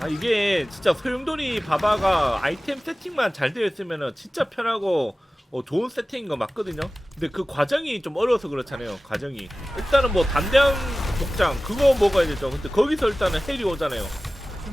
아 이게 진짜 소용돌이 바바가 아이템 세팅만 잘 되어 있으면은 진짜 편하고 어, 좋은 세팅인 거 맞거든요. 근데 그 과정이 좀 어려워서 그렇잖아요. 과정이 일단은 뭐 단량 복장 그거 먹어야 되죠. 근데 거기서 일단은 헬이 오잖아요.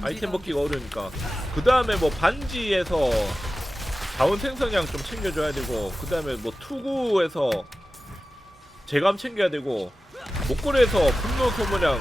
아이템 먹기가 어려우니까 그 다음에 뭐 반지에서 자원 생성량 좀 챙겨줘야 되고 그 다음에 뭐 투구에서 재감 챙겨야 되고 목걸이에서 분노 소모량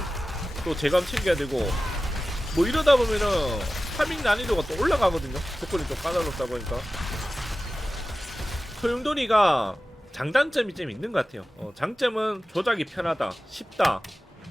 또 재감 챙겨야 되고 뭐 이러다 보면은 파밍 난이도가 또 올라가거든요. 조건이 좀 까다롭다 보니까. 소용돌이가 장단점이 좀 있는 것 같아요. 어, 장점은 조작이 편하다 쉽다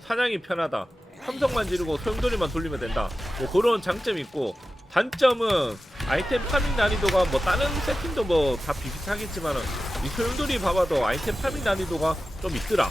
사냥이 편하다. 함성만 지르고 소용돌이만 돌리면 된다. 뭐 그런 장점이 있고 단점은 아이템 파밍 난이도가 뭐 다른 세팅도 뭐 다 비슷하겠지만은 이 소용돌이 봐봐도 아이템 파밍 난이도가 좀 있더라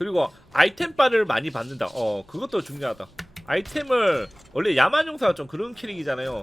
그리고 아이템 바를 많이 받는다. 어 그것도 중요하다. 아이템을 원래 야만용사가 좀 그런 캐릭이잖아요.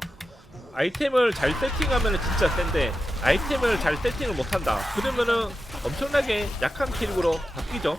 아이템을 잘 세팅하면 진짜 센데 아이템을 잘 세팅을 못한다. 그러면은 엄청나게 약한 캐릭으로 바뀌죠.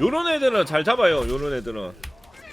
요런 애들은 잘 잡아요 요런 애들은.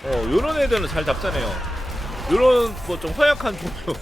어 요런 애들은 잘 잡잖아요. 요런 뭐 좀 허약한 종류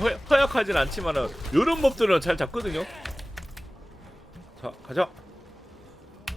허, 허약하진 않지만은 요런 몹들은 잘 잡거든요. 자 가자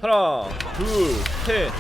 하나 둘셋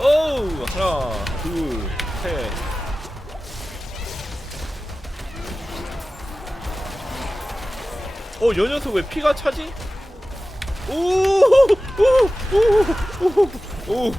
어우 하나 둘셋 어, 여 녀석 왜 피가 차지? 오, 오, 오, 오, 오,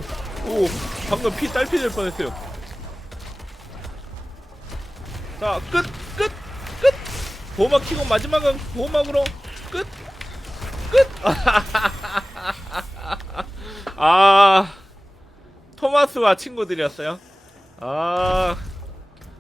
오, 방금 피 딸피 될 뻔했어요. 자, 끝, 끝, 끝. 보호막 키고 마지막은 보호막으로 끝, 끝. 아, 토마스와 친구들이었어요. 아.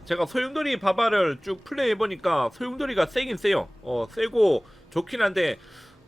제가 소용돌이 바바를 쭉 플레이해 보니까 소용돌이가 세긴 세요. 어 세고 좋긴 한데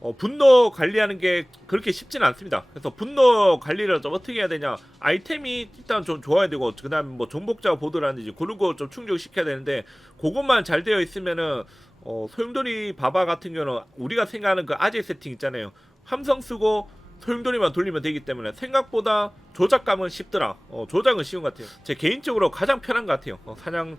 어, 분노 관리하는 게 그렇게 쉽진 않습니다. 그래서 분노 관리를 좀 어떻게 해야 되냐? 아이템이 일단 좀 좋아야 되고 그다음에 뭐 종복자 보드라든지 그런 거 좀 충족시켜야 되는데 그것만 잘 되어 있으면은 어, 소용돌이 바바 같은 경우는 우리가 생각하는 그 아재 세팅 있잖아요. 함성 쓰고 소용돌이만 돌리면 되기 때문에 생각보다 조작감은 쉽더라. 어, 조작은 쉬운 것 같아요. 제 개인적으로 가장 편한 것 같아요. 어, 사냥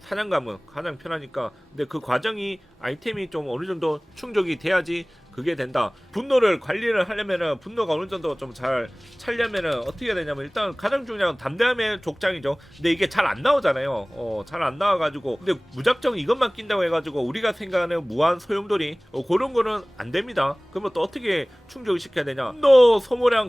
사냥감은 가장 편하니까. 근데 그 과정이 아이템이 좀 어느 정도 충족이 돼야지 그게 된다. 분노를 관리를 하려면은 분노가 어느 정도 좀잘 차려면은 어떻게 해야 되냐면 일단 가장 중요한 건 담대함의 족장이죠. 근데 이게 잘 안 나오잖아요. 어, 잘 안 나와가지고 근데 무작정 이것만 낀다고 해가지고 우리가 생각하는 무한 소용돌이 어, 그런 거는 안 됩니다. 그러면 또 어떻게 충족을 시켜야 되냐? 분노 소모량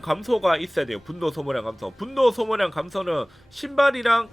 감소가 있어야 돼요. 분노 소모량 감소. 분노 소모량 감소는 신발이랑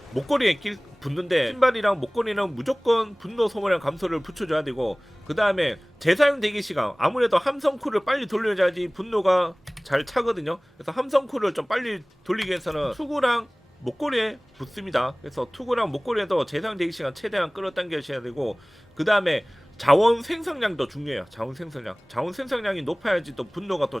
목걸이에 낄 붙는데 신발이랑 목걸이는 무조건 분노 소모량 감소를 붙여줘야 되고 그 다음에 재사용 대기 시간. 아무래도 함성 쿨을 빨리 돌려야지 분노가 잘 차거든요. 그래서 함성 쿨을 좀 빨리 돌리기 위해서는 투구랑 목걸이에 붙습니다. 그래서 투구랑 목걸이에도 재사용 대기 시간 최대한 끌어당겨셔야 되고 그 다음에 자원 생성량도 중요해요. 자원 생성량. 자원 생성량이 높아야지 또 분노가 또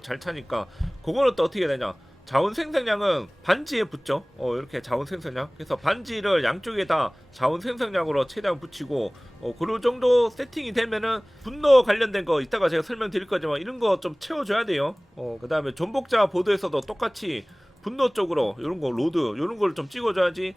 잘 차니까. 그거는 또 어떻게 되냐 자원 생성량은 반지에 붙죠. 어, 이렇게 자원 생성량. 그래서 반지를 양쪽에다 자원 생성량으로 최대한 붙이고, 어, 그런 정도 세팅이 되면은 분노 관련된 거 이따가 제가 설명드릴 거지만 이런 거 좀 채워줘야 돼요. 어, 그 다음에 전복자 보드에서도 똑같이 분노 쪽으로 이런 거 로드 이런 걸 좀 찍어줘야지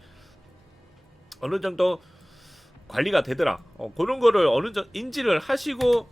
어느 정도 관리가 되더라. 어, 그런 거를 어느 정도 인지를 하시고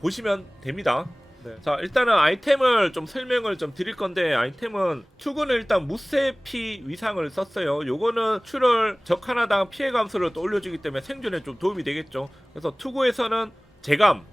보시면 됩니다. 네. 자 일단은 아이템을 좀 설명을 좀 드릴 건데 아이템은 투구는 일단 무쇠피 위상을 썼어요. 요거는 출혈 적 하나당 피해 감소를 또 올려주기 때문에 생존에 좀 도움이 되겠죠. 그래서 투구에서는 재감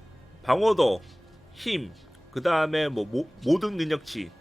방어도 힘 그 다음에 뭐 모, 모든 능력치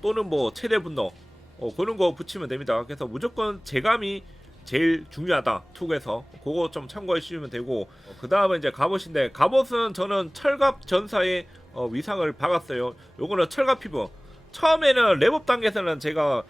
또는 뭐 최대 분노 어, 그런 거 붙이면 됩니다. 그래서 무조건 재감이 제일 중요하다 투구에서. 그거 좀 참고해 주시면 되고. 어, 그 다음에 이제 갑옷인데 갑옷은 저는 철갑 전사의 어, 위상을 박았어요. 요거는 철갑 피부. 처음에는 랩업 단계에서는 제가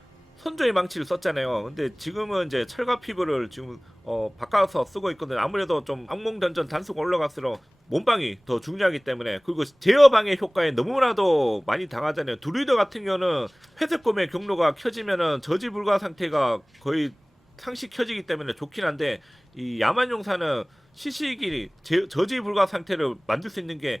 선조의 망치를 썼잖아요. 근데 지금은 이제 철갑 피부를 지금 어, 바꿔서 쓰고 있거든요. 아무래도 좀 악몽 던전 단수가 올라갈수록 몸빵이 더 중요하기 때문에 그리고 제어 방해 효과에 너무나도 많이 당하잖아요. 드루이더 같은 경우는 회색 검의 경로가 켜지면은 저지 불가 상태가 거의 상시 켜지기 때문에 좋긴 한데 이 야만 용사는 시식이 제- 저지 불가 상태를 만들 수 있는 게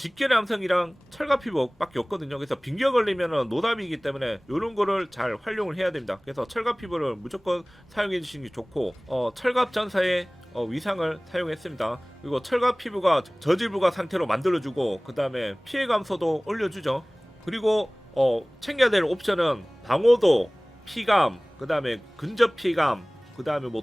직결 함성이랑 철갑 피복밖에 없거든요. 그래서 빙겨 걸리면은 노답이기 때문에 이런 거를 잘 활용을 해야 됩니다. 그래서 철갑 피복을 무조건 사용해 주시는 게 좋고 어, 철갑 전사의 어, 위상을 사용했습니다. 그리고 철갑 피부가 저질부가 상태로 만들어주고 그 다음에 피해 감소도 올려주죠. 그리고 어, 챙겨야 될 옵션은 방어도, 피감, 그 다음에 근접 피감, 그 다음에 뭐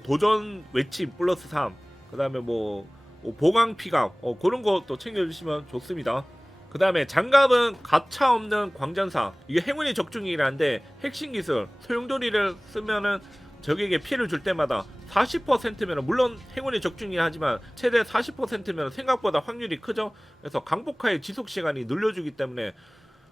도전 외침 플러스 3, 그 다음에 뭐, 뭐 보강 피감, 어, 그런 것도 챙겨주시면 좋습니다. 그 다음에 장갑은 가차 없는 광전사. 이게 행운의 적중이라는데 핵심 기술 소용돌이를 쓰면은 적에게 피해를 줄 때마다 40%면 물론 행운의 적중이긴 하지만 최대 40%면 생각보다 확률이 크죠. 그래서 강복하의 지속 시간이 늘려주기 때문에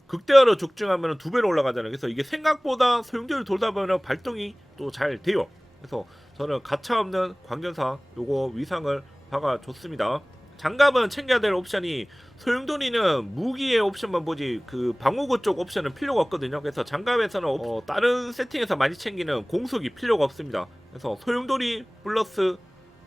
극대화로 적중하면 두 배로 올라가잖아요. 그래서 이게 생각보다 소용돌이 돌다 보면 발동이 또 잘 돼요. 그래서 저는 가차 없는 광전사 요거 위상을 박아줬습니다 장갑은 챙겨야 될 옵션이 소용돌이는 무기의 옵션만 보지 그 방어구 쪽 옵션은 필요가 없거든요. 그래서 장갑에서는 어, 다른 세팅에서 많이 챙기는 공속이 필요가 없습니다. 그래서 소용돌이 플러스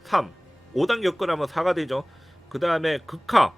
3 5단계 업그레이드하면 4가 되죠. 그 다음에 극하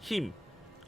힘,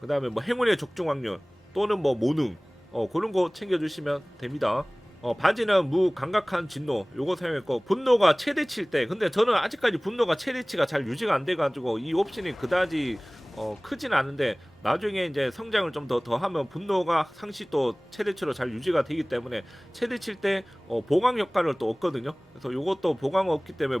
그 다음에 뭐 행운의 적중 확률 또는 뭐 모능 어 그런 거 챙겨주시면 됩니다. 어 바지는 무감각한 진노. 요거 사용했고 분노가 최대치일 때. 근데 저는 아직까지 분노가 최대치가 잘 유지가 안 돼가지고 이 옵션이 그다지 어 크진 않은데 나중에 이제 성장을 좀 더 더 하면 분노가 상시 또 최대치로 잘 유지가 되기 때문에 최대치일 때 어, 보강 효과를 또 얻거든요. 그래서 요것도 보강 없기 때문에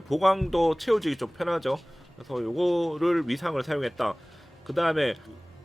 보강도 채워지기 좀 편하죠. 그래서 요거를 위상을 사용했다. 그 다음에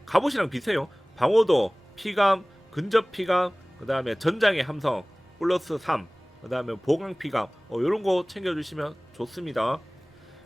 갑옷이랑 비슷해요. 방어도 피감 근접 피감 그 다음에 전장의 함성 플러스 3. 그 다음에 보강 피감. 어, 요런 거 챙겨주시면 좋습니다.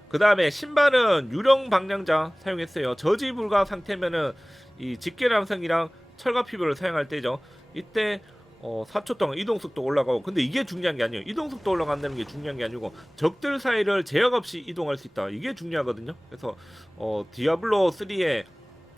그 다음에 신발은 유령 방향자 사용했어요. 저지 불가 상태면은 이 직계람성이랑 철갑 피부를 사용할 때죠. 이때 어, 4초 동안 이동 속도 올라가고 근데 이게 중요한 게 아니에요. 이동 속도 올라간다는 게 중요한 게 아니고 적들 사이를 제약 없이 이동할 수 있다. 이게 중요하거든요. 그래서 어, 디아블로 3의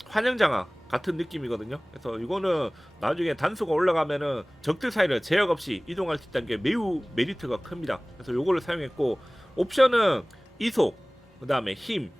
환영장화 같은 느낌이거든요. 그래서 이거는 나중에 단수가 올라가면은 적들 사이를 제약 없이 이동할 수 있다는 게 매우 메리트가 큽니다. 그래서 요거를 사용했고 옵션은 이속, 그 다음에 힘,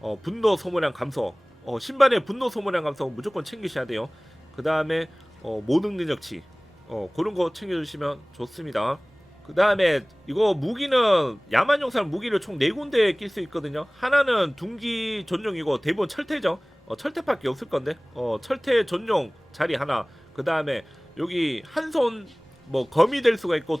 어, 분노 소모량 감소, 어, 신발의 분노 소모량 감소 무조건 챙기셔야 돼요. 그 다음에 어, 모능 능력치, 어, 그런 거 챙겨주시면 좋습니다. 그 다음에 이거 무기는 야만용사는 무기를 총네 군데 낄수 있거든요. 하나는 둔기 전용이고 대부분 철퇴죠. 어, 철퇴밖에 없을 건데 어, 철퇴 전용 자리 하나. 그 다음에 여기 한 손 뭐 검이 될 수가 있고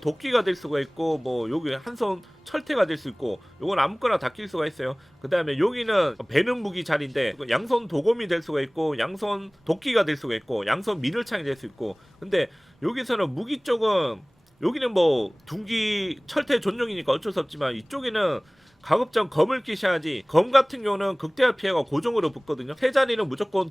도끼가 될 수가 있고 뭐 여기 한 손 철퇴가 될 수 있고 요건 아무거나 다 낄 수가 있어요. 그 다음에 여기는 배는 무기 자리인데 양손 도검이 될 수가 있고 양손 도끼가 될 수가 있고 양손 미늘창이 될 수 있고 근데 여기서는 무기 쪽은 여기는 뭐 둔기 철퇴 전용이니까 어쩔 수 없지만 이쪽에는 가급적 검을 끼셔야지. 검 같은 경우는 극대화 피해가 고정으로 붙거든요. 세 자리는 무조건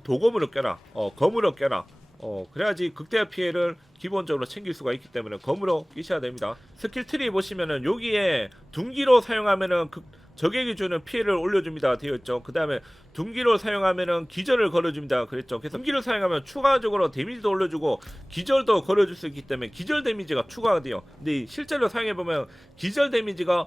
도검으로 껴라. 어 검으로 껴라. 어 그래야지 극대화 피해를 기본적으로 챙길 수가 있기 때문에 검으로 끼셔야 됩니다. 스킬 트리 보시면은 여기에 둔기로 사용하면은 극 적에게 주는 피해를 올려줍니다. 되어 있죠. 그 다음에 둔기로 사용하면은 기절을 걸어줍니다. 그랬죠. 그래서 둔기를 사용하면 추가적으로 데미지도 올려주고 기절도 걸어줄 수 있기 때문에 기절 데미지가 추가가 돼요. 근데 실제로 사용해보면 기절 데미지가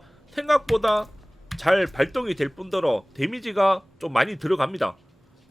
생각보다 잘 발동이 될 뿐더러 데미지가 좀 많이 들어갑니다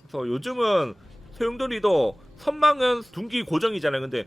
그래서 요즘은 소용돌이도 선망은 둔기 고정이잖아요 근데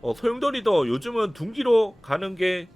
어, 소용돌이도 요즘은 둔기로 가는 게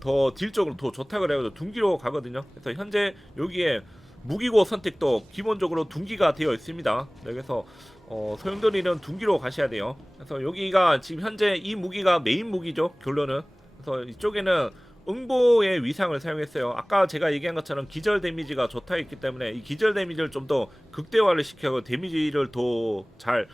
더 딜적으로 더 좋다 그래가지고 둔기로 가거든요. 그래서 현재 여기에 무기고 선택도 기본적으로 둔기가 되어 있습니다. 네, 그래서 어, 소용돌이는 둔기로 가셔야 돼요. 그래서 여기가 지금 현재 이 무기가 메인 무기죠. 결론은 그래서 이쪽에는 응보의 위상을 사용했어요. 아까 제가 얘기한 것처럼 기절 데미지가 좋다 했기 때문에 이 기절 데미지를 좀 더 극대화를 시켜서 데미지를 더 잘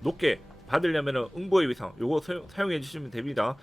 높게 받으려면은 응보의 위상 요거 사용, 사용해 주시면 됩니다.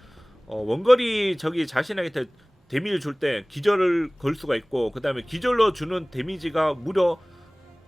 어, 원거리 적이 자신에게 데, 데미를 줄 때 기절을 걸 수가 있고 그 다음에 기절로 주는 데미지가 무려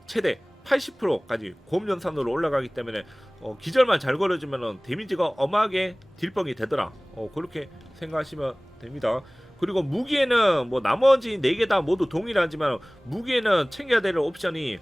최대 80%까지 고음연산으로 올라가기 때문에 어, 기절만 잘 걸어주면 데미지가 어마하게 딜뻥이 되더라 어, 그렇게 생각하시면 됩니다 그리고 무기에는 뭐 나머지 4개 다 모두 동일하지만 무기에는 챙겨야 될 옵션이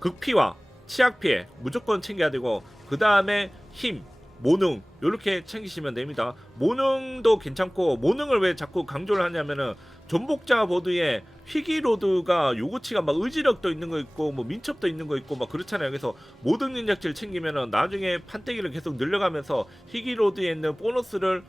극피와 치약피해 무조건 챙겨야 되고 그 다음에 힘 모능 이렇게 챙기시면 됩니다. 모능도 괜찮고 모능을 왜 자꾸 강조를 하냐면은 전복자 보드에 희귀 로드가 요구치가 막 의지력도 있는 거 있고 뭐 민첩도 있는 거 있고 막 그렇잖아요. 그래서 모든 능력치를 챙기면은 나중에 판때기를 계속 늘려가면서 희귀 로드에 있는 보너스를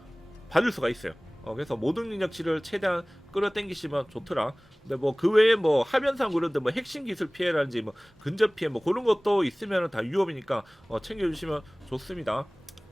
받을 수가 있어요. 어, 그래서 모든 능력치를 최대한 끌어당기시면 좋더라. 근데 뭐 그 외에 뭐 하면상 그런데 뭐 핵심 기술 피해라든지 뭐 근접 피해 뭐 그런 것도 있으면 다 위험이니까 어, 챙겨주시면 좋습니다.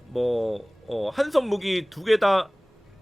뭐 어, 한성 무기 두 개 다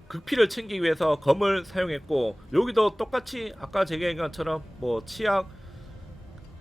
극피를 챙기기 위해서 검을 사용했고 여기도 똑같이 아까 제가 얘기한 것처럼 뭐 치약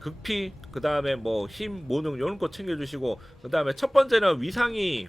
극피 그 다음에 뭐 힘 모능 이런 거 챙겨주시고 그 다음에 첫 번째는 위상이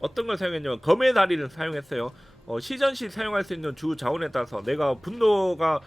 어떤 걸 사용했냐면 검의 다리를 사용했어요. 어, 시전 시 사용할 수 있는 주 자원에 따라서 내가 분노가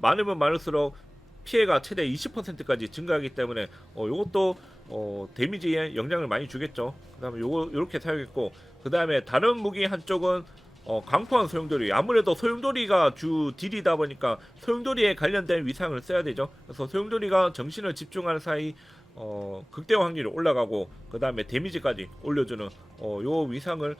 많으면 많을수록 피해가 최대 20%까지 증가하기 때문에 어, 요것도 어, 데미지에 영향을 많이 주겠죠. 그다음에 요거 요렇게 사용했고 그다음에 다른 무기 한쪽은 어, 강포한 소용돌이 아무래도 소용돌이가 주 딜이다 보니까 소용돌이에 관련된 위상을 써야 되죠. 그래서 소용돌이가 정신을 집중하는 사이 어, 극대화 확률이 올라가고 그 다음에 데미지까지 올려주는 어, 요 위상을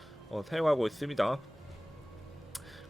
어, 사용하고 있습니다.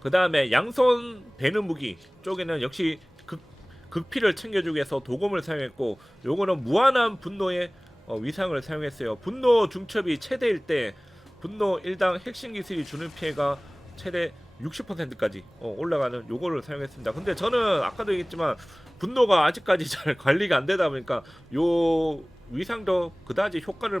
그 다음에 양손 배는 무기 쪽에는 역시 극, 극피를 챙겨주기 위해서 도검을 사용했고 요거는 무한한 분노의 어, 위상을 사용했어요. 분노 중첩이 최대일 때 분노 1당 핵심 기술이 주는 피해가 최대 60%까지 어, 올라가는 요거를 사용했습니다. 근데 저는 아까도 얘기했지만 분노가 아직까지 잘 관리가 안 되다 보니까 요 위상도 그다지 효과를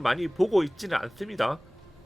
많이 보고 있지는 않습니다.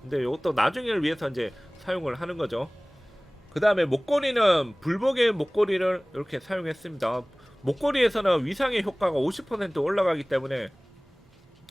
근데 이것도 나중에를 위해서 이제 사용을 하는 거죠. 그 다음에 목걸이는 불복의 목걸이를 이렇게 사용했습니다. 목걸이에서는 위상의 효과가 50% 올라가기 때문에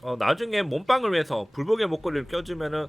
어, 나중에 몸빵을 위해서 불복의 목걸이를 껴주면은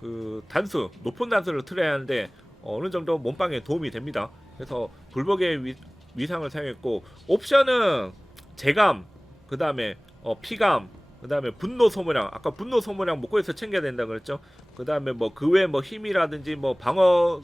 그 단수 높은 단수를 틀어야 하는데 어, 어느 정도 몸빵에 도움이 됩니다. 그래서 불복의 위, 위상을 사용했고 옵션은 재감 그 다음에 어, 피감 그 다음에 분노 소모량 아까 분노 소모량 목걸이에서 챙겨야 된다 그랬죠. 그 다음에 뭐 그외뭐 힘이라든지 뭐 방어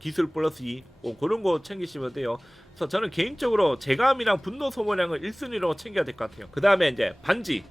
기술 플러스 2 뭐 그런 거 챙기시면 돼요. 그래서 저는 개인적으로 재감이랑 분노 소모량을 1순위로 챙겨야 될 것 같아요. 그 다음에 이제 반지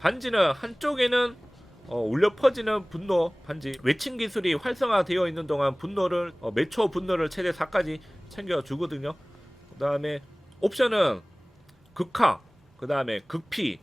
반지는 한쪽에는 어, 울려 퍼지는 분노 반지 외침 기술이 활성화되어 있는 동안 분노를 어, 매초 분노를 최대 4까지 챙겨 주거든요. 그 다음에 옵션은 극화, 그 다음에 극피,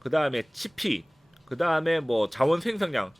그 다음에 치피, 그 다음에 뭐 자원 생성량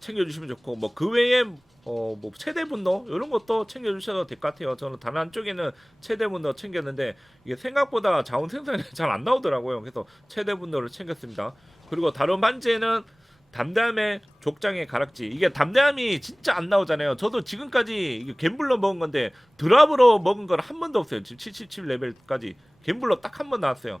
챙겨주시면 좋고 뭐 그 외에 어뭐 최대 분노 이런 것도 챙겨주셔도 될 것 같아요. 저는 단 한쪽에는 최대 분노 챙겼는데 이게 생각보다 자원 생성이 잘 안 나오더라고요. 그래서 최대 분노를 챙겼습니다. 그리고 다른 반지에는 담담의 족장의 가락지 이게 담담이 진짜 안 나오잖아요. 저도 지금까지 갬블러 먹은 건데 드랍으로 먹은 건 한 번도 없어요. 지금 777 레벨까지 갬블러 딱 한 번 나왔어요.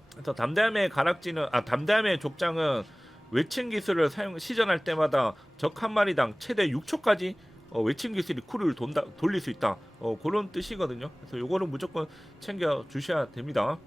그래서 담담의 가락지는 아 담담의 족장은 외침 기술을 사용 시전할 때마다 적 한 마리당 최대 6초까지 어, 외침 기술이 쿨을 돈다, 돌릴 수 있다. 어, 그런 뜻이거든요. 그래서 요거는 무조건 챙겨 주셔야 됩니다.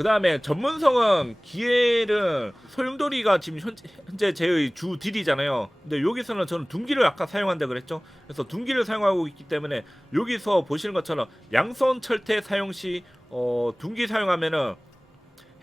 그 다음에 전문성은 기회를 소용돌이가 지금 현재, 현재 제의 주 딜이잖아요. 근데 여기서는 저는 둔기를 아까 사용한다 그랬죠. 그래서 둔기를 사용하고 있기 때문에 여기서 보시는 것처럼 양손 철퇴 사용 시 어, 둔기 사용하면은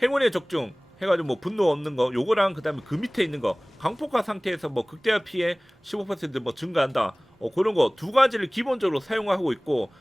행운의 적중 해가지고 뭐 분노 없는 거 요거랑 그 다음에 그 밑에 있는 거 강폭화 상태에서 뭐 극대화 피해 15%뭐 증가한다 어 그런 거 두 가지를 기본적으로 사용하고 있고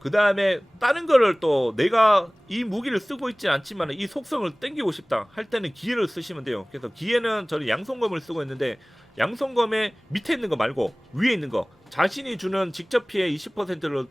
그 다음에 다른 거를 또 내가 이 무기를 쓰고 있지 않지만 이 속성을 땡기고 싶다 할 때는 기회를 쓰시면 돼요. 그래서 기회는 저는 양손검을 쓰고 있는데 양손검의 밑에 있는 거 말고 위에 있는 거 자신이 주는 직접 피해 20%를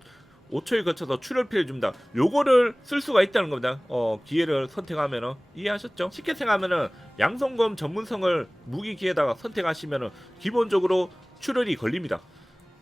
5초에 거쳐서 출혈 피해를 줍니다. 요거를 쓸 수가 있다는 겁니다. 어, 기회를 선택하면은 이해하셨죠? 쉽게 생각하면은 양손검 전문성을 무기 기에다가 선택하시면은 기본적으로 출혈이 걸립니다.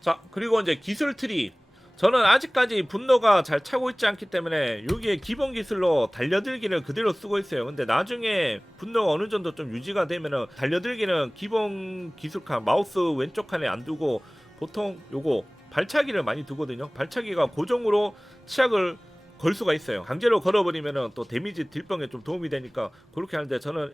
자, 그리고 이제 기술 트리 저는 아직까지 분노가 잘 차고 있지 않기 때문에 여기에 기본 기술로 달려들기를 그대로 쓰고 있어요. 근데 나중에 분노가 어느 정도 좀 유지가 되면은 달려들기는 기본 기술 칸 마우스 왼쪽 칸에 안 두고 보통 요거 발차기를 많이 두거든요. 발차기가 고정으로 치약을 걸 수가 있어요. 강제로 걸어버리면은 또 데미지 딜병에 좀 도움이 되니까 그렇게 하는데 저는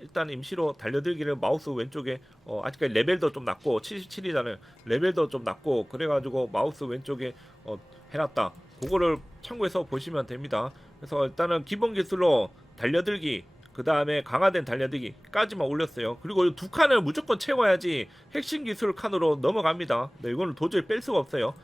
일단 임시로 달려들기를 마우스 왼쪽에 어, 아직까지 레벨도 좀 낮고 77이잖아요. 레벨도 좀 낮고 그래가지고 마우스 왼쪽에 어, 해놨다. 그거를 참고해서 보시면 됩니다. 그래서 일단은 기본 기술로 달려들기 그 다음에 강화된 달려들기까지만 올렸어요. 그리고 이두 칸을 무조건 채워야지 핵심 기술 칸으로 넘어갑니다. 네, 이거는 도저히 뺄 수가 없어요.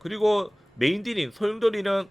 그리고 메인 딜인 소용돌이는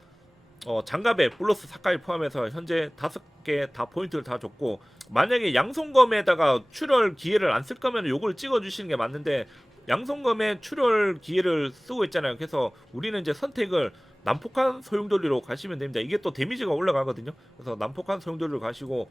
어, 장갑에 플러스 사까지 포함해서 현재 다섯 개 다 포인트를 다 줬고 만약에 양손검에다가 출혈 기회를 안 쓸 거면 요걸 찍어 주시는 게 맞는데 양손검에 출혈 기회를 쓰고 있잖아요. 그래서 우리는 이제 선택을 난폭한 소용돌이로 가시면 됩니다. 이게 또 데미지가 올라가거든요. 그래서 난폭한 소용돌이로 가시고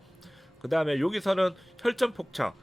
그 다음에 여기서는 혈전 폭착.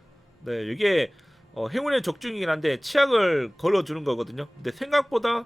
네, 이게 어, 행운의 적중이긴 한데 치약을 걸어주는 거거든요. 근데 생각보다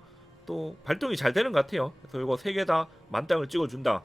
또 발동이 잘 되는 것 같아요. 그래서 이거 세 개 다 만땅을 찍어준다.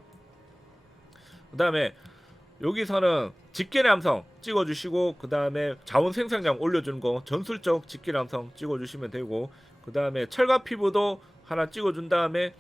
그 다음에 여기서는 집게의 함성 찍어주시고 그 다음에 자원 생산량 올려주는 거 전술적 집게의 함성 찍어주시면 되고 그 다음에 철갑 피부도 하나 찍어준 다음에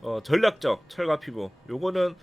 어, 전략적 철갑 피부 요거는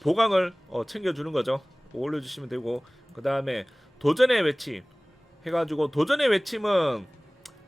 보강을 어, 챙겨주는 거죠. 올려주시면 되고 그 다음에 도전의 외침 해가지고 도전의 외침은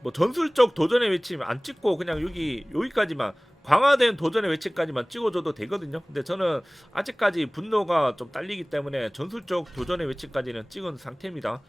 뭐 전술적 도전의 외침 안 찍고 그냥 여기 여기까지만 강화된 도전의 외침까지만 찍어줘도 되거든요. 근데 저는 아직까지 분노가 좀 딸리기 때문에 전술적 도전의 외침까지는 찍은 상태입니다.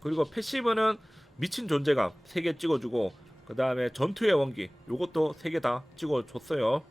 그리고 패시브는 미친 존재감 3개 찍어주고 그 다음에 전투의 원기 요것도 3개 다 찍어줬어요.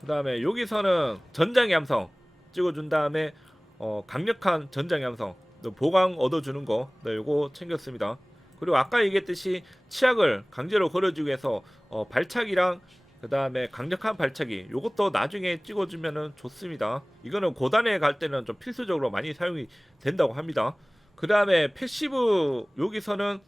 그 다음에 여기서는 전장의 함성 찍어준 다음에 어, 강력한 전장의 함성 또 보강 얻어주는 거 네, 요거 챙겼습니다. 그리고 아까 얘기했듯이 치약을 강제로 걸어주기 위해서 어, 발차기랑 그 다음에 강력한 발차기 요것도 나중에 찍어주면은 좋습니다. 이거는 고단에 갈 때는 좀 필수적으로 많이 사용이 된다고 합니다. 그 다음에 패시브 여기서는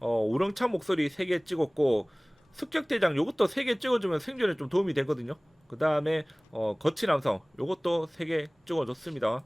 어, 우렁찬 목소리 3개 찍었고 습격대장 요것도 3개 찍어주면 생존에 좀 도움이 되거든요. 그 다음에 어, 거친 함성 요것도 3개 찍어줬습니다.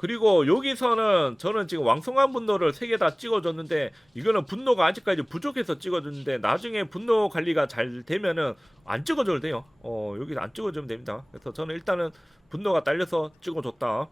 그리고 여기서는 저는 지금 왕성한 분노를 3개 다 찍어줬는데 이거는 분노가 아직까지 부족해서 찍어줬는데 나중에 분노 관리가 잘 되면은 안 찍어줘도 돼요. 어 여기 안 찍어주면 됩니다. 그래서 저는 일단은 분노가 딸려서 찍어줬다.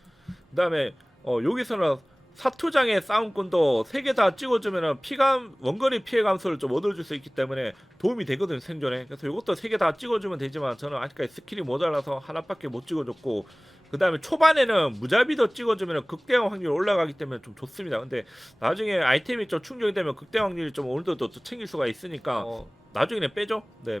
그 다음에 어 여기서는 사투장의 싸움꾼도 3개 다 찍어주면은 피감 원거리 피해 감소를 좀 얻어줄 수 있기 때문에 도움이 되거든 생존에. 그래서 이것도 3개 다 찍어주면 되지만 저는 아직까지 스킬이 모자라서 하나밖에 못 찍어줬고 그 다음에 초반에는 무자비도 찍어주면 극대화 확률이 올라가기 때문에 좀 좋습니다. 근데 나중에 아이템이 좀 충족이 되면 극대화 확률이 좀 정도 또 챙길 수가 있으니까 어, 나중에는 빼죠? 네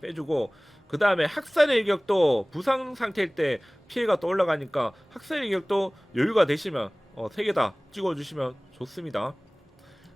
빼주고. 그 다음에 학살의 일격도 부상 상태일 때 피해가 또 올라가니까 학살의 일격도 여유가 되시면 어, 세개다 찍어주시면 좋습니다.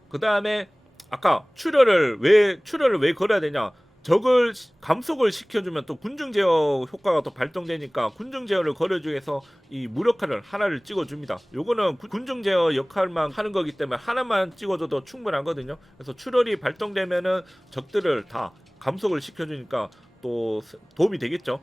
그 다음에 아까 출혈을 왜 출혈을 왜 걸어야 되냐? 적을 시- 감속을 시켜주면 또 군중 제어 효과가 또 발동되니까 군중 제어를 걸어주기 위해서 이 무력화를 하나를 찍어줍니다. 요거는 구- 군중 제어 역할만 하는 거기 때문에 하나만 찍어줘도 충분하거든요. 그래서 출혈이 발동되면은 적들을 다 감속을 시켜주니까 또 스- 도움이 되겠죠.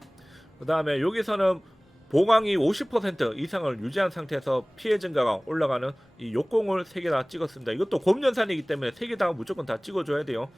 그 다음에 여기서는 보강이 50% 이상을 유지한 상태에서 피해 증가가 올라가는 이 욕공을 3개 다 찍었습니다. 이것도 곰연산이기 때문에 3개 다 무조건 다 찍어줘야 돼요.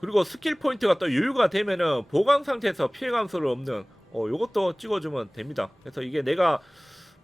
그리고 스킬 포인트가 또 여유가 되면은 보강 상태에서 피해 감소를 없는 어 요것도 찍어주면 됩니다. 그래서 이게 내가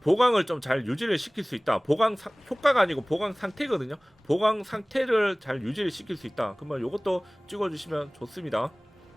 보강을 좀 잘 유지를 시킬 수 있다. 보강 상, 효과가 아니고 보강 상태거든요. 보강 상태를 잘 유지를 시킬 수 있다. 그러면 요것도 찍어주시면 좋습니다.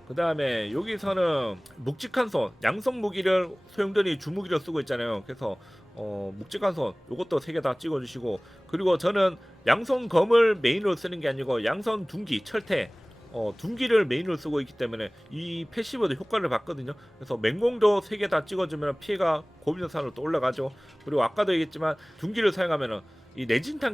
그 다음에 여기서는 묵직한 손, 양손 무기를 소용돌이 주무기로 쓰고 있잖아요. 그래서 어, 묵직한 손, 요것도 세 개 다 찍어주시고 그리고 저는 양손 검을 메인으로 쓰는 게 아니고 양손 둔기, 철퇴, 어, 둔기를 메인으로 쓰고 있기 때문에 이 패시브도 효과를 받거든요. 그래서 맹공도 세 개 다 찍어주면 피해가 고민산으로 또 올라가죠. 그리고 아까도 얘기했지만 둔기를 사용하면은 이 내진탕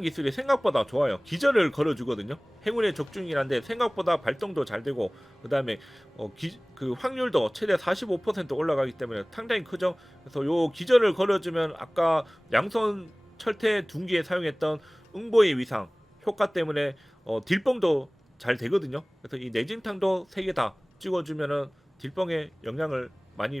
기술이 생각보다 좋아요. 기절을 걸어주거든요. 행운의 적중이란데 생각보다 발동도 잘 되고 그 다음에 어, 기, 그 확률도 최대 45% 올라가기 때문에 상당히 크죠. 그래서 요 기절을 걸어주면 아까 양손 철퇴 둔기에 사용했던 응보의 위상 효과 때문에 어, 딜뻥도 잘 되거든요. 그래서 이 내진탕도 세 개 다 찍어주면은 딜뻥에 영향을 많이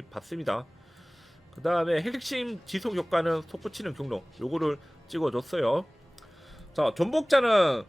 받습니다. 그 다음에 핵심 지속 효과는 솟구치는 경로 요거를 찍어줬어요. 자 전복자는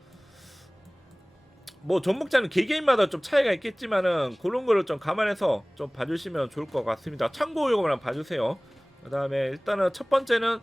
뭐 전복자는 개개인마다 좀 차이가 있겠지만은 그런 거를 좀 감안해서 좀 봐주시면 좋을 것 같습니다. 참고 요거만 봐주세요. 그 다음에 일단은 첫 번째는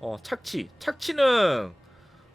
어, 착취. 착취는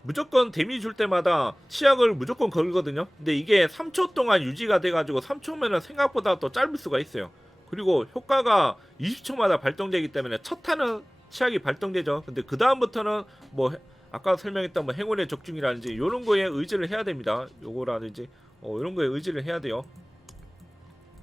무조건 데미지 줄 때마다 치약을 무조건 걸거든요. 근데 이게 3초 동안 유지가 돼가지고 3초면은 생각보다 또 짧을 수가 있어요. 그리고 효과가 20초마다 발동되기 때문에 첫 탄은 치약이 발동되죠. 근데 그 다음부터는 뭐 해- 아까 설명했던 뭐 행운의 적중이라든지 이런 거에 의지를 해야 됩니다. 요거라든지 어, 이런 거에 의지를 해야 돼요.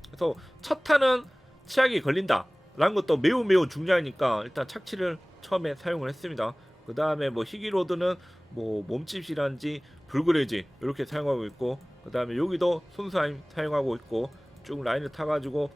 그래서 첫 탄은 치약이 걸린다 라는 것도 매우 매우 중요하니까 일단 착취를 처음에 사용을 했습니다 그 다음에 뭐 희귀로드는 뭐 몸집이란지 불그레지 이렇게 사용하고 있고 그 다음에 여기도 손수임 사용하고 있고 쭉 라인을 타가지고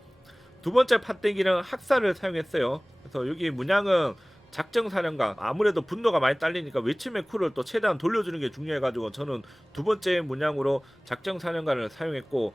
두 번째 판때기는 학살을 사용했어요 그래서 여기 문양은 작정 사령관 아무래도 분노가 많이 딸리니까 외침의 쿨을 또 최대한 돌려주는 게 중요해가지고 저는 두 번째 문양으로 작정 사령관을 사용했고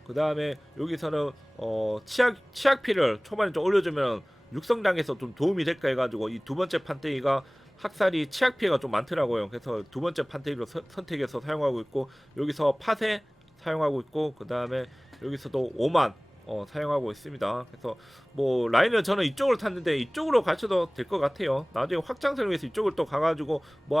그 다음에 여기서는 어 치약 치약피를 초반에 좀 올려주면 육성당에서 좀 도움이 될까 해가지고 이 두 번째 판때기가 학살이 치약 피해가 좀 많더라고요. 그래서 두 번째 판때기로 서- 선택해서 사용하고 있고 여기서 파세 사용하고 있고 그 다음에 여기서도 5만 어, 사용하고 있습니다. 그래서 뭐 라인을 저는 이쪽으로 탔는데 이쪽으로 가셔도 될 것 같아요. 나중에 확장선을 위해서 이쪽을 또 가가지고 뭐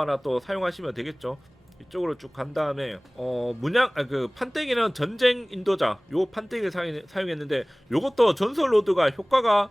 하나 또 사용하시면 되겠죠. 이쪽으로 쭉 간 다음에 어 문양 아, 그 판때기는 전쟁 인도자 요 판때기를 사용, 사용했는데 요것도 전설 로드가 효과가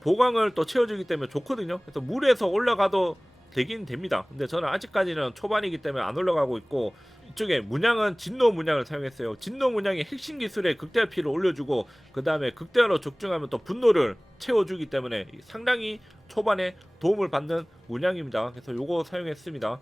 보강을 또 채워주기 때문에 좋거든요. 그래서 물에서 올라가도 되긴 됩니다. 근데 저는 아직까지는 초반이기 때문에 안 올라가고 있고 이쪽에 문양은 진노 문양을 사용했어요. 진노 문양이 핵심 기술에 극대화 피를 올려주고 그 다음에 극대화로 적중하면 또 분노를 채워주기 때문에 상당히 초반에 도움을 받는 문양입니다. 그래서 요거 사용했습니다.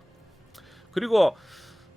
그리고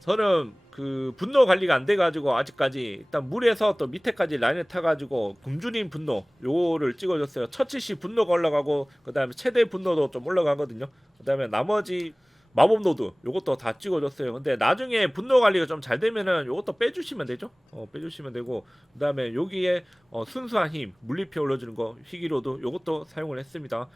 저는 그 분노 관리가 안 돼가지고 아직까지 일단 물에서 또 밑에까지 라인을 타가지고 굶주린 분노 요거를 찍어줬어요. 처치시 분노가 올라가고 그 다음에 최대 분노도 좀 올라가거든요. 그 다음에 나머지 마법 노드 요것도 다 찍어줬어요. 근데 나중에 분노 관리가 좀 잘 되면은 요것도 빼주시면 되죠. 어 빼주시면 되고 그 다음에 여기에 어, 순수한 힘 물리피 올려주는 거 희귀로드 요것도 사용을 했습니다.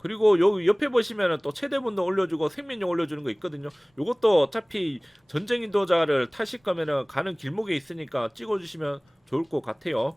그리고 여기 옆에 보시면은 또 최대 분노 올려주고 생명력 올려주는 거 있거든요. 요것도 어차피 전쟁 인도자를 타실 거면은 가는 길목에 있으니까 찍어주시면 좋을 것 같아요.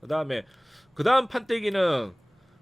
그 다음에 그 다음 판때기는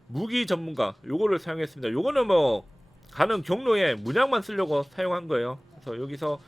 무기 전문가 요거를 사용했습니다. 요거는 뭐 가는 경로에 문양만 쓰려고 사용한 거예요. 그래서 여기서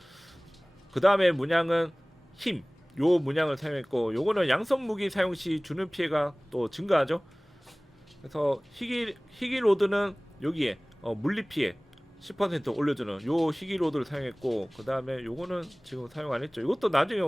그 다음에 문양은 힘. 요 문양을 사용했고 요거는 양성 무기 사용 시 주는 피해가 또 증가하죠. 그래서 희귀 희귀 로드는 여기에 어, 물리 피해 10% 올려주는 요 희귀 로드를 사용했고 그 다음에 요거는 지금 사용 안 했죠. 이것도 나중에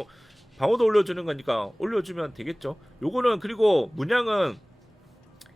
방어도 올려주는 거니까 올려주면 되겠죠. 요거는 그리고 문양은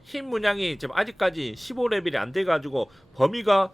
힘 문양이 지금 아직까지 15레벨이 안 돼가지고 범위가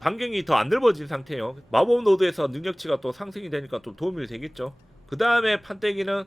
반경이 더 안 넓어진 상태예요. 마법 노드에서 능력치가 또 상승이 되니까 좀 도움이 되겠죠. 그 다음에 판때기는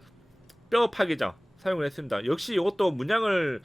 뼈 파괴자 사용을 했습니다. 역시 이것도 문양을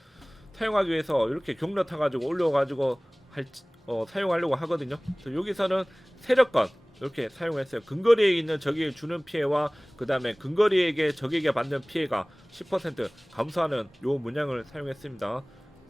사용하기 위해서 이렇게 경로 타가지고 올려가지고 할, 어, 사용하려고 하거든요. 그래서 여기서는 세력권 이렇게 사용했어요. 근거리에 있는 적에게 주는 피해와 그 다음에 근거리에게 적에게 받는 피해가 10% 감소하는 요 문양을 사용했습니다.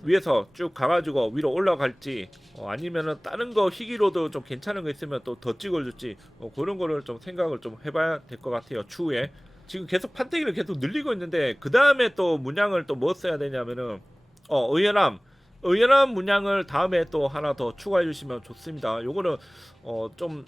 위에서 쭉 가가지고 위로 올라갈지 어, 아니면은 다른 거 희귀로도 좀 괜찮은 거 있으면 또 더 찍어줄지 어, 그런 거를 좀 생각을 좀 해봐야 될 것 같아요 추후에 지금 계속 판때기를 계속 늘리고 있는데 그 다음에 또 문양을 또 뭐 써야 되냐면은 어 의연함 의연함 문양을 다음에 또 하나 더 추가해 주시면 좋습니다 요거는 어 좀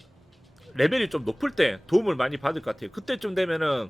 레벨이 좀 높을 때 도움을 많이 받을 것 같아요 그때쯤 되면은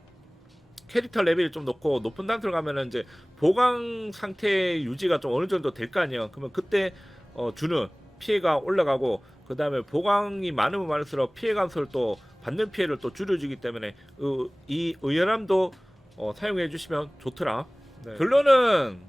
캐릭터 레벨이 좀 높고 높은 단계로 가면은 이제 보강 상태 유지가 좀 어느 정도 될 거 아니에요. 그러면 그때 어, 주는 피해가 올라가고 그 다음에 보강이 많으면 많을수록 피해 감소를 또 받는 피해를 또 줄여주기 때문에 의- 이 의연함도 어, 사용해 주시면 좋더라. 네. 결론은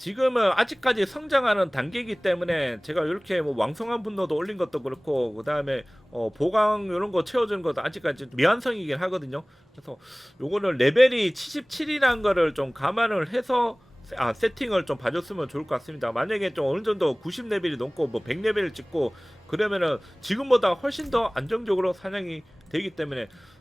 지금은 아직까지 성장하는 단계이기 때문에 제가 이렇게 뭐 왕성한 분노도 올린 것도 그렇고 그 다음에 어, 보강 이런 거 채워주는 것도 아직까지 미완성이긴 하거든요. 그래서 요거는 레벨이 77이라는 거를 좀 감안을 해서 세- 아 세팅을 좀 봐줬으면 좋을 것 같습니다. 만약에 좀 어느 정도 90레벨이 넘고 뭐 100레벨을 찍고 그러면은 지금보다 훨씬 더 안정적으로 사냥이 되기 때문에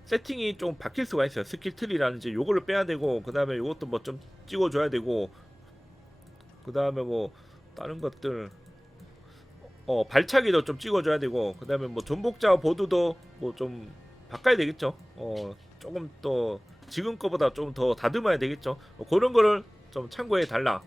세팅이 좀 바뀔 수가 있어요. 스킬 트리라든지 요거를 빼야 되고 그 다음에 요것도 뭐 좀 찍어줘야 되고 그 다음에 뭐 다른 것들 어 발차기도 좀 찍어줘야 되고 그 다음에 뭐 전복자 보드도 뭐 좀 바꿔야 되겠죠. 어 조금 더 지금 거보다 좀 더 다듬어야 되겠죠. 어, 그런 거를 좀 참고해 달라